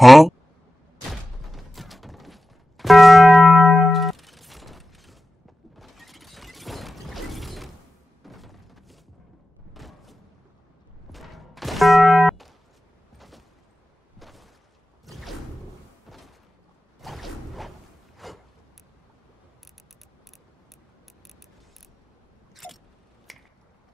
Huh?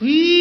Whee!